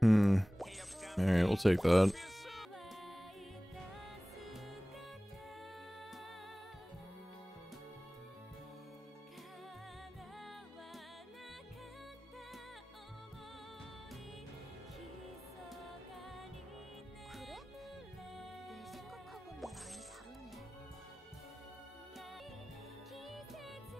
Hmm. Alright, we'll take that.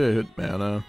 Hit mana.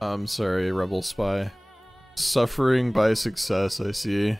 I'm sorry, Rebel Spy. Suffering by success, I see.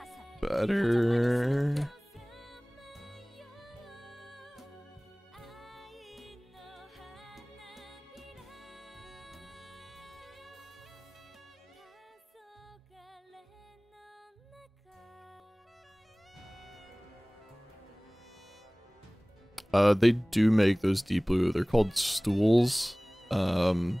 Uh, they do make those deep blue. They're called stools. Um,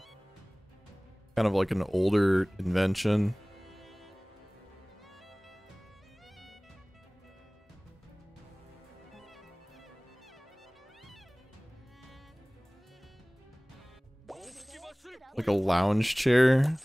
kind of like an older invention. like a lounge chair.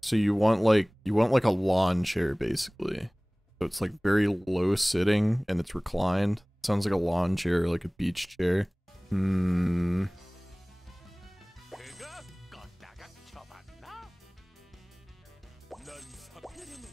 So you want like you want like a lawn chair basically. So it's like very low sitting and it's reclined. Sounds like a lawn chair, or like a beach chair. Hmm.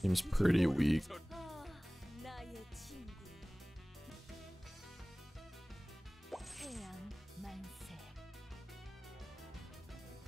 Seems pretty weak.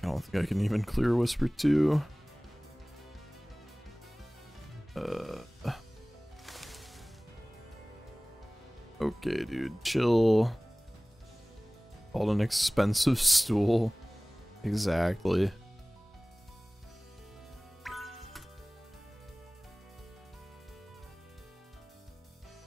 I don't think I can even clear Whisper 2. Uh. Okay, dude, chill. Called an expensive stool. Exactly.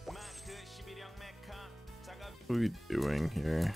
What are we doing here?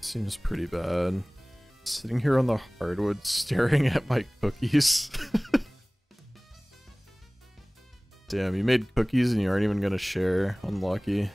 Seems pretty bad. Sitting here on the hardwood staring at my cookies. Damn, you made cookies and you aren't even gonna share. Unlucky.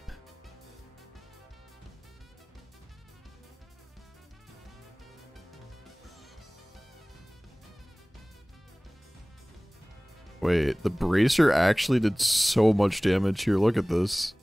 Wait, the bracer actually did so much damage here. Look at this.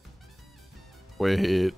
Wait.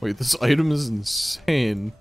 Wait, this item is insane.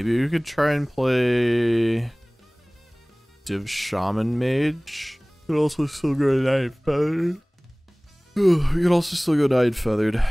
Maybe we could try and play Div Shaman Mage. Could also still go Night Feathered. we could also still go Night Feathered.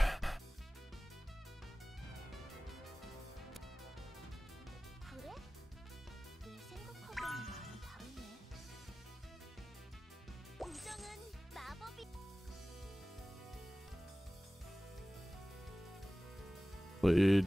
Played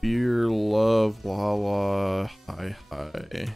Beer, Love, Wawa, Hi Hi.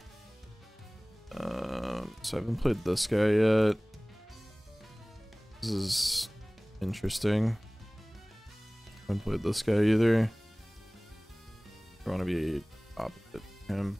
Um, so I haven't played this guy yet. This is interesting. I haven't played this guy either. I want to be opposite him.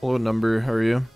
Hello, number. How are you?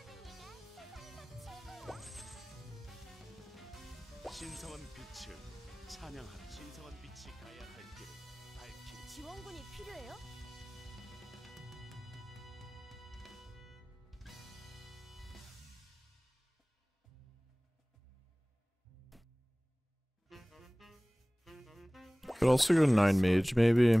Could also go 9 mage, maybe.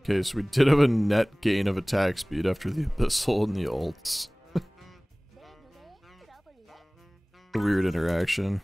Okay, so we did have a net gain of attack speed after the Abyssal and the ults. a weird interaction.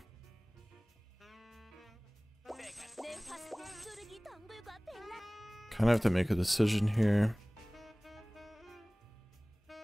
Kind of have to make a decision here.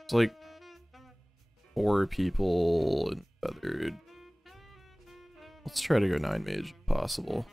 It's like four people and feathered. Let's try to go nine mage if possible.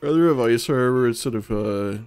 Rather have ice harbor instead of uh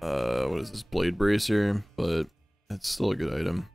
uh what is this blade bracer, but it's still a good item.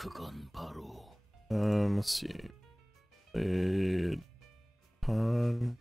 그건 바로 Um, let's see. Blade pawn.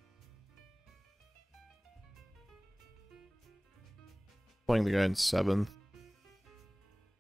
Playing the guy in seventh.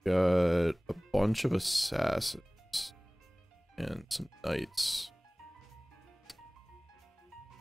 Got a bunch of assassins and some knights.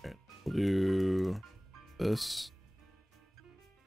Alright, we'll do this.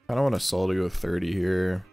I don't want to sell to go 30 here.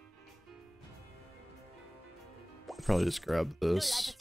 probably just grab this.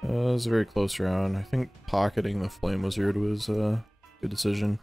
Uh, it was a very close round. I think pocketing the Flame Wizard was a good decision.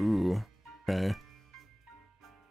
Ooh, okay.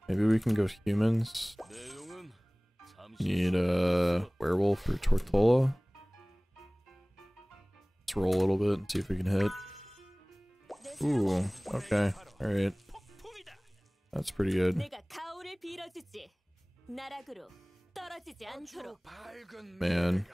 Maybe we can go humans. Need a werewolf for tortola. Let's roll a little bit and see if we can hit. Ooh, okay. Alright. That's pretty good. Man.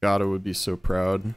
God, I would be so proud.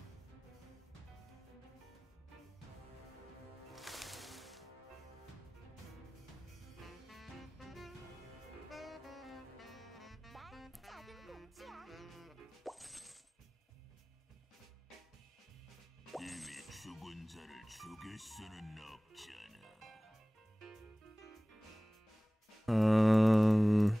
Um,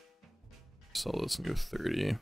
So let's go 30.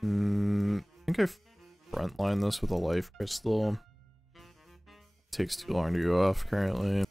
Hmm, I think I frontline this with a life crystal. It takes too long to go off currently.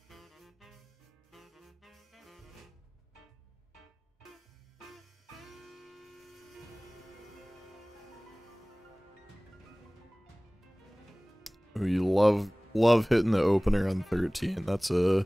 love hitting the opener on 13. That's a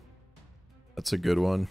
that's a good one.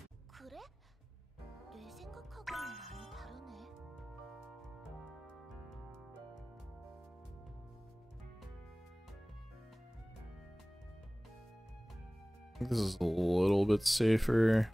I think this is a little bit safer.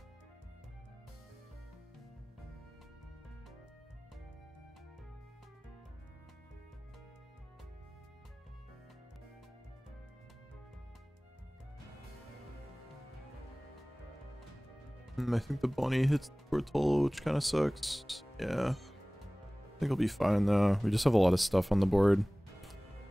I think the bunny hits the portal, which kind of sucks. Yeah. I think I'll be fine, though. We just have a lot of stuff on the board.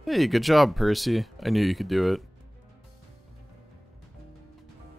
Hey, good job, Percy. I knew you could do it.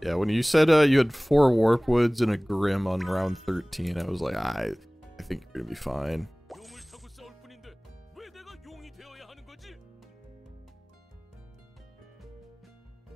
Yeah, when you said uh, you had four warp woods and a grim on round 13, I was like, I, I think you're going to be fine.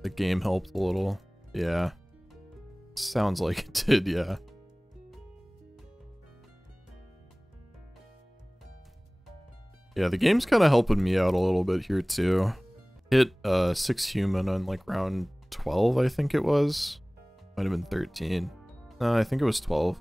The game helped a little. Yeah. Sounds like it did, yeah. Yeah, the game's kind of helping me out a little bit here too. Hit uh six human on like round 12, I think it was. Might have been 13. No, I think it was 12.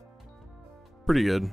Pretty good.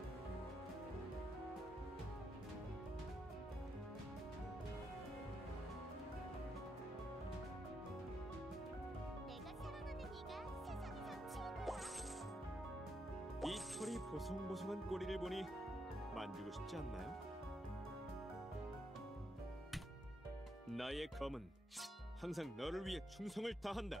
충성을 다한다.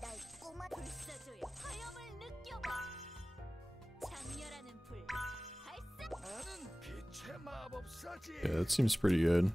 날 꼬마 불사조의 화염을 느껴봐. 장렬하는 불. 발사. 나는 빛의 마법사지. Yeah, that seems pretty good.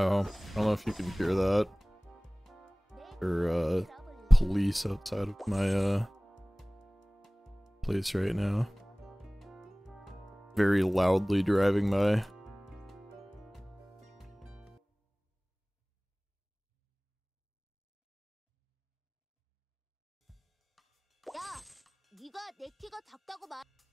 Oh, I don't know if you can hear that. Or, uh, police outside of my, uh, place right now. Very loudly driving by.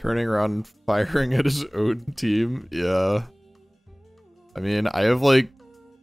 Turning around and firing at his own team. Yeah. I mean, I have like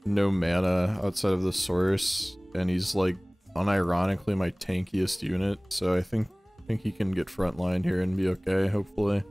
no mana outside of the source, and he's like unironically my tankiest unit, so I think I think he can get frontline here and be okay, hopefully.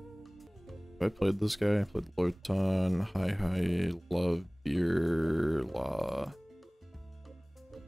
I played this guy, I played Lotan, Hi Hi, Love, Beer, Law.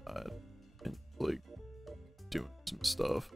Uh, and like doing some stuff.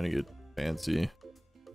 trying to get fancy.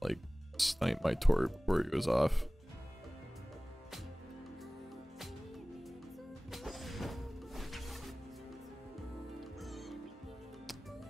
Like, snipe my tort before it goes off.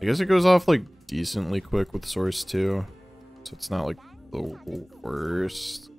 I guess it goes off, like, decently quick with Source 2. So it's not, like, the worst.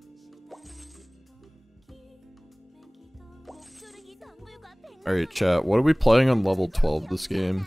Alright, chat, what are we playing on level 12 this game?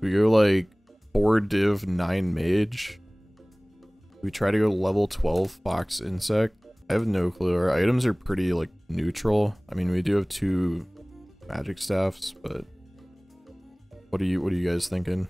We go, like, 4 div 9 mage. We try to go level 12 fox insect. I have no clue. Our items are pretty like neutral. I mean, we do have two magic staffs, but what are you what are you guys thinking?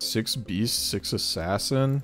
Six beast, six assassin.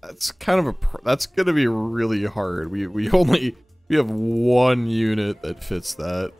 That's kind of a that's gonna be really hard. We we only we have one unit that fits that.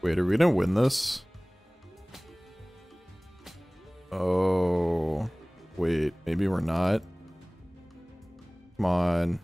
Wait, are we gonna win this? Oh, wait, maybe we're not. Come on.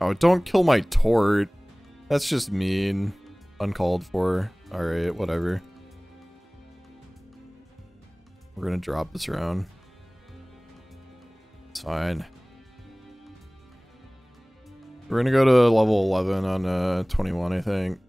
Oh, don't kill my tort. That's just mean. Uncalled for. Alright, whatever. We're gonna drop this round. It's fine. We're gonna go to level 11 on uh, 21, I think.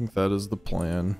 think that is the plan.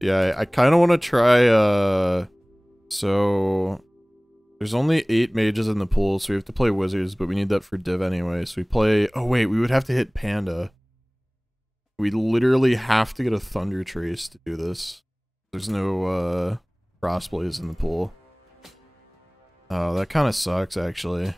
Yeah, I, I kind of want to try, uh... So... There's only eight mages in the pool, so we have to play wizards, but we need that for div anyway. So we play... Oh, wait, we would have to hit panda. We literally have to get a thunder trace to do this. There's no, uh... Crossplays in the pool. Oh, that kind of sucks, actually.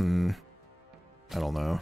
Hmm. I don't know.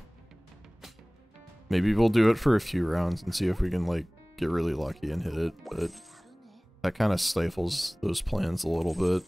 Maybe we'll do it for a few rounds and see if we can, like, get really lucky and hit it, but that kind of stifles those plans a little bit.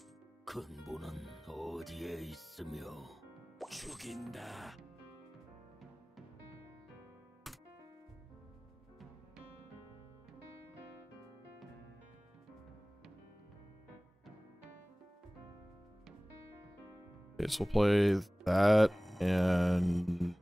Okay, so we'll play that and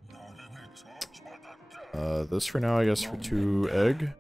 uh, this for now, I guess, for two egg.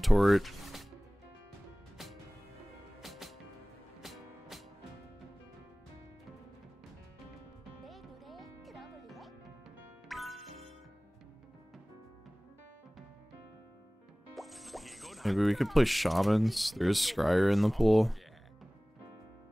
on. Maybe we could play Shamans. There is Scryer in the pool.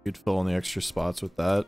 You'd fill in the extra spots with that.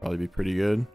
Probably be pretty good.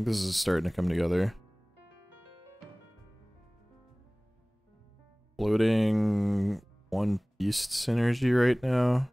Think this is starting to come together. Floating one beast synergy right now.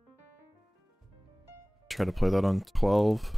Try to play that on 12.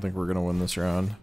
Don't think we're gonna win this round.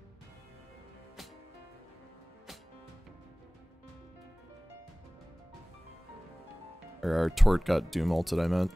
Or our Tort got Doom ulted, I meant.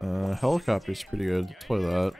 Uh, helicopter's pretty good. Play that.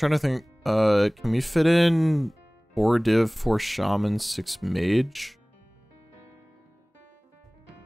Trying to think. Uh, can we fit in four div, four shaman, six mage?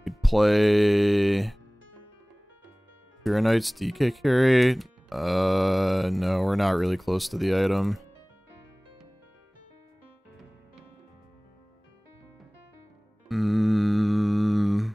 We'd play Hero Knights DK carry. Uh, no, we're not really close to the item. Hmm.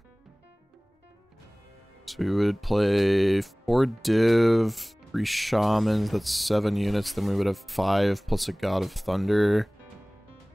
So we would play four div, Three shamans, that's seven units. Then we would have five plus a god of thunder.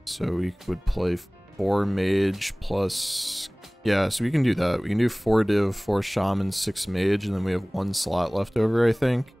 So we would play four mage plus... Yeah, so we can do that. We can do four div, four shaman, six mage, and then we have one slot left over, I think.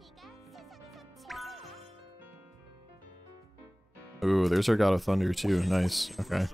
Ooh, there's our God of Thunder too. Nice. Okay.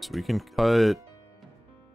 So we can cut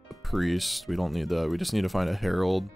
the priest. We don't need that. We just need to find a herald.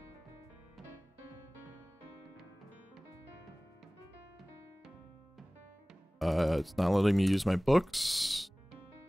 Uh, it's not letting me use my books.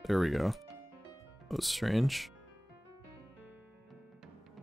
There we go. That was strange.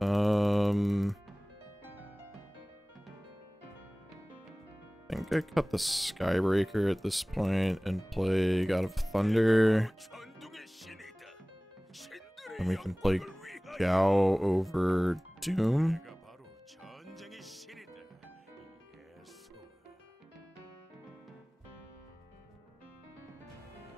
Um... I think I cut the Skybreaker at this point and play God of Thunder. And we can play Gao over Doom.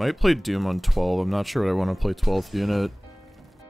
Might play Doom on 12. I'm not sure what I want to play 12th unit.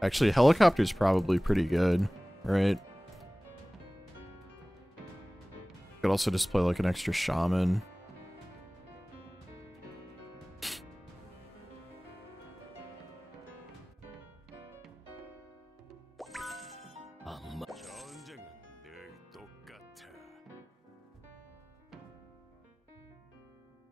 Actually, helicopter's probably pretty good, right? Could also just play like an extra shaman.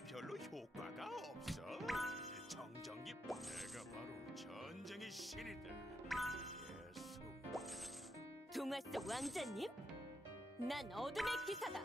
벼락이 별로 효과가 없어. 정전기 내가 바로 전쟁의 신이다. 예수. 동화 속 왕자님? 난 어둠의 기사다.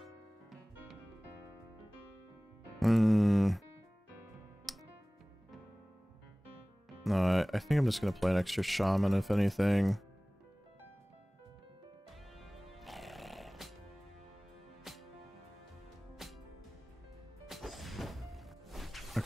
Hmm. No, I, I think I'm just gonna play an extra shaman if anything.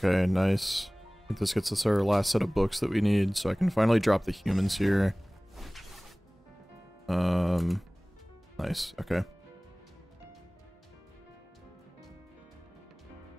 Okay, nice. I think this gets us our last set of books that we need, so I can finally drop the humans here. Um, nice, okay.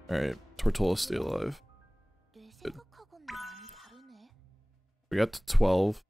Alright, Tortola stay alive. Good. We got to 12.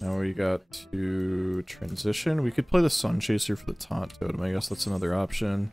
Now we got to transition. We could play the Sun Chaser for the Taunt Totem. I guess that's another option.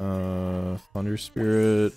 Uh, Thunder Spirit.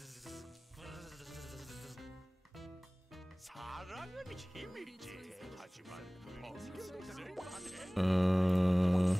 Uh,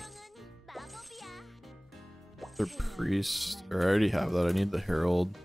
the priest. I already have that. I need the herald.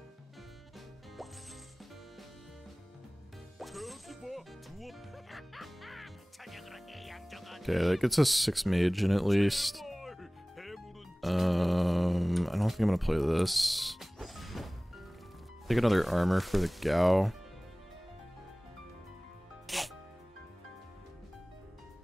Okay, that gets a six mage in at least. Um, I don't think I'm going to play this. Take another armor for the Gao.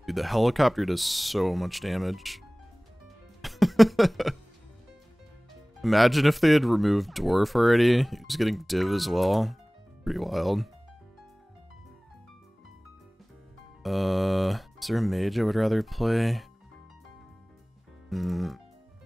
Dude, the helicopter does so much damage. Imagine if they had removed Dwarf already. He was getting Div as well. Pretty wild. Uh, is there a mage I would rather play? Hmm.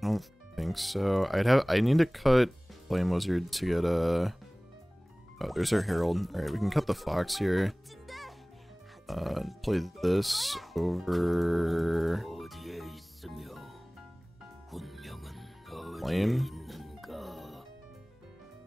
I don't think so. I'd have I need to cut Flame Wizard to get a. Oh, there's our Herald. All right, we can cut the Fox here. Uh, play this over. Flame.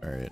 All right.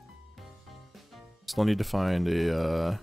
Still need to find a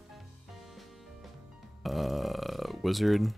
uh, uh, wizard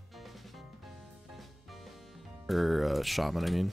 or uh, shaman. I mean.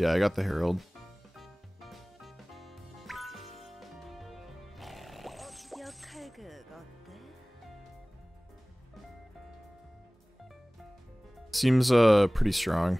Yeah, I got the Herald. Seems uh pretty strong.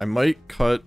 I might cut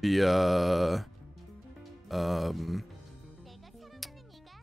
the uh um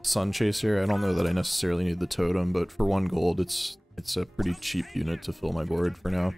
Sun Chaser. I don't know that I necessarily need the totem, but for one gold it's it's a pretty cheap unit to fill my board for now.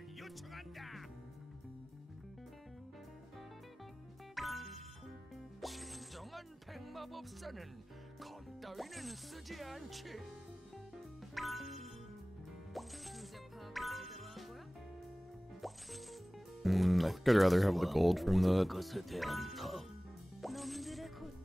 Hmm, I think I'd rather have the gold from the...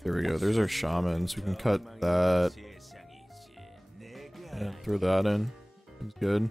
There we go, there's our shamans. We can cut that. And throw that in good.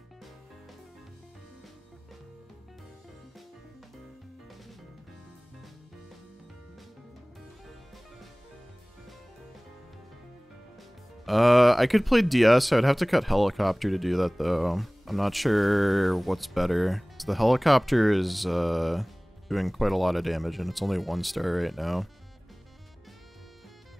Uh, I could play DS. I'd have to cut helicopter to do that, though. I'm not sure what's better. The helicopter is uh, doing quite a lot of damage, and it's only one star right now.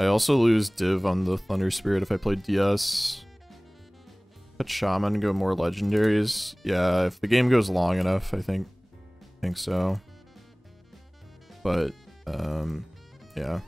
I also lose div on the Thunder Spirit if I play DS. Cut Shaman, go more legendaries. Yeah, if the game goes long enough, I think, I think so. But, um, yeah.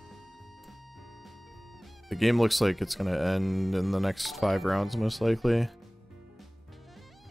The game looks like it's gonna end in the next five rounds, most likely.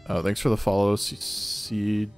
Oh, thanks for the follow, Seed.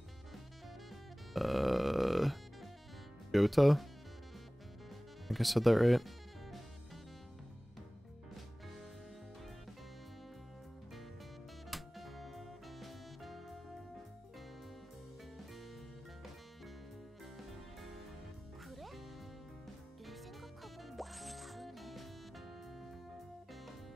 Uh, Yota. I think I said that right.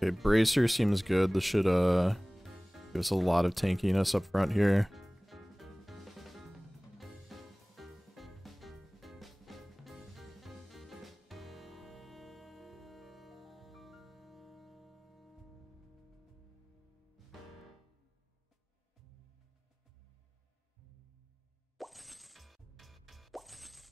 Okay, Bracer seems good. This should uh give us a lot of tankiness up front here.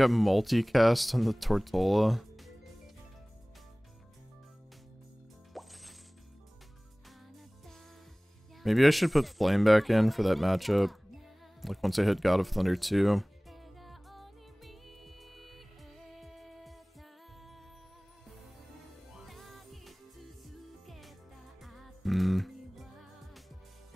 Got multicast on the Tortola. Maybe I should put Flame back in for that matchup. Like once I hit God of Thunder 2.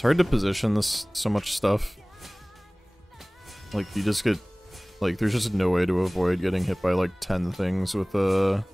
It's hard to position this so much stuff. Like you just get like there's just no way to avoid getting hit by like 10 things with a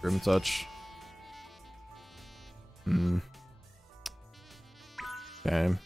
grim touch. Hmm. Okay.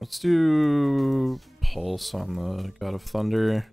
Let's do Pulse on the God of Thunder.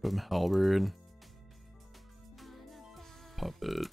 From Halberd. Puppet.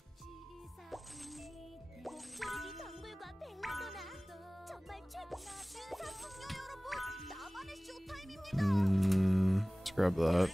Mm, let's grab that.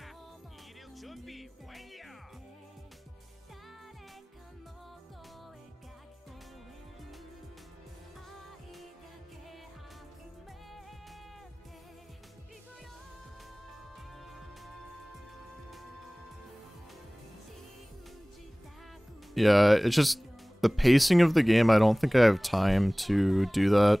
Yeah, it's just the pacing of the game. I don't think I have time to do that.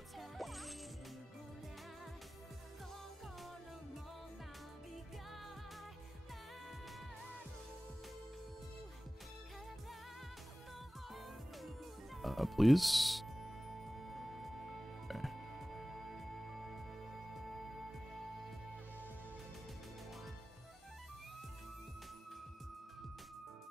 Uh, please.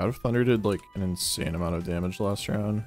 God of Thunder did like an insane amount of damage last round.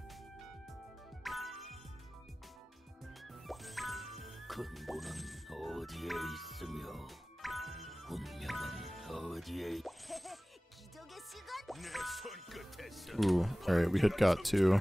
Ooh, alright, we hit got two.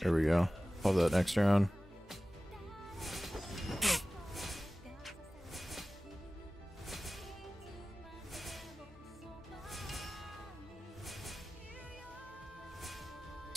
There we go. Love that next round.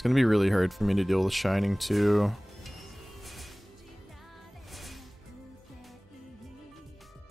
going to be really hard for me to deal with Shining too.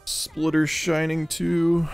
Splitter Shining too.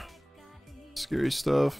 Scary stuff.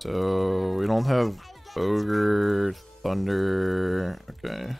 So we don't have Ogre, Thunder, okay.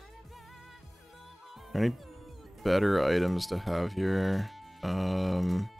Any better items to have here? Um,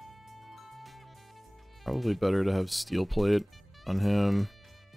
probably better to have Steel Plate on him.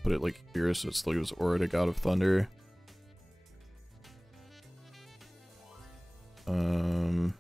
Put it like here, so it's like it was to God of Thunder. Um,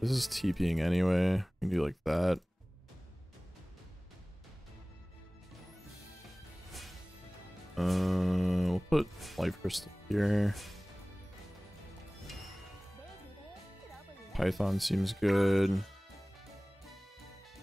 this is TPing anyway. We can do like that. Uh, we'll put life crystal here. Python seems good.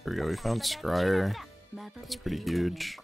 There we go. We found Scryer. That's pretty huge.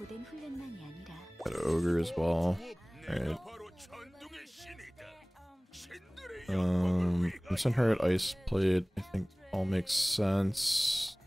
Got an ogre as well. Alright. Um, her at Ice Plate, I think all makes sense.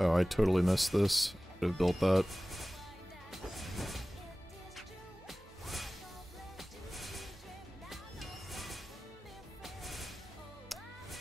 Oh, I totally missed this. Could have built that.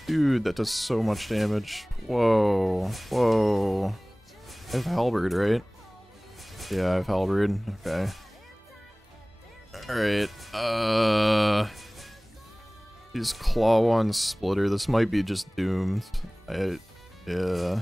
Dude, that does so much damage. Whoa. Whoa. I have Halberd, right? Yeah, I have Halberd. Okay. Alright. Uh... These Claw One Splitter. This might be just doomed. I... Yeah.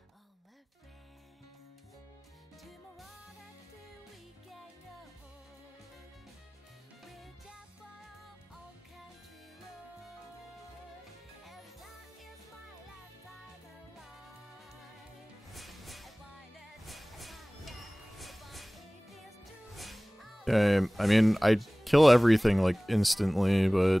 Okay, I mean, I kill everything like instantly, but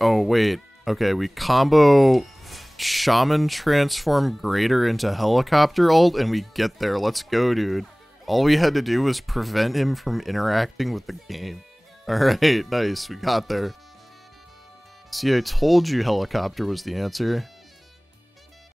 oh wait, okay, we combo shaman transform greater into helicopter ult, and we get there. Let's go, dude. All we had to do was prevent him from interacting with the game. All right, nice, we got there. See, I told you helicopter was the answer.